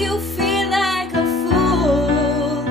you feel like a fool,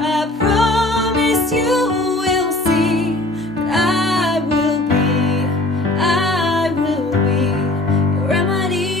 I promise you will see that I will be, I will be your remedy.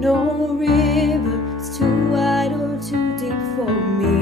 No river is too wide or too deep for me.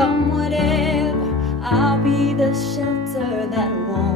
come whatever, I'll be the shelter that won't.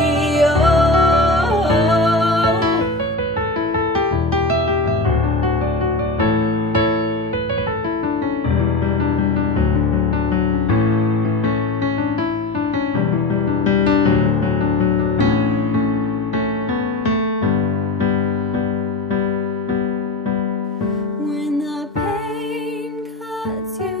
hurts you.